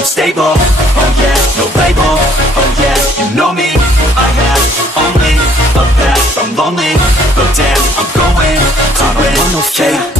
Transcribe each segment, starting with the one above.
I'm stable, oh yeah, no label, oh yeah, you know me, I have only a path, I'm lonely, but damn, I'm going. To I don't want no fake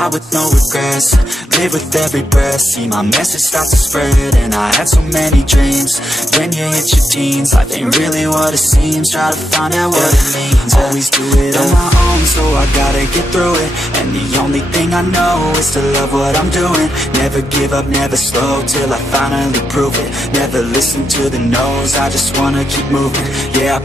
die with no regrets Live with every breath, see my message start to spread And I had so many dreams, when you hit your teens Life ain't really what it seems, try to find out what it means. Always do it on my own, so I gotta get through it. And the only thing I know is to love what I'm doing. Never give up, never slow, till I finally prove it. Never listen to the no's, I just wanna keep moving. Yeah, I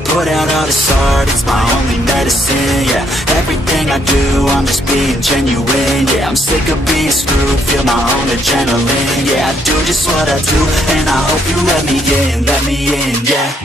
put out all this art, it's my only medicine Yeah, everything I do, I'm just being genuine. Yeah, I'm sick of being screwed, feel my own adrenaline. Yeah, I do just what I do, and I hope you let me in, let me in, yeah.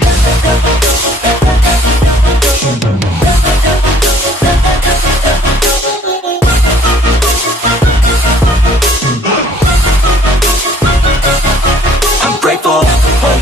I'm grateful, oh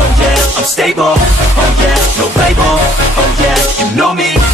oh yeah, I'm stable, oh yeah, no label, oh yeah, you know me,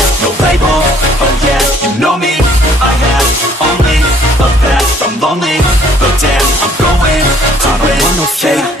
label, oh yeah, you know me, I have only a path, I'm lonely, but damn, I'm going to I don't want no fake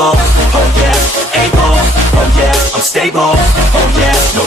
Oh yeah, able, oh yeah, I'm stable, oh yeah, no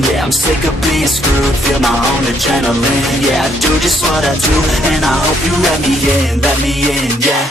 yeah I'm sick of being screwed, feel my own adrenaline. Yeah, I do just what I do, and I hope you let me in, let me in, yeah.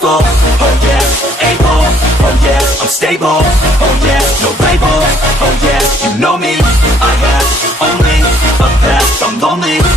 Oh yeah, able, oh yeah, I'm stable, oh yeah, no label, oh yeah. dans mes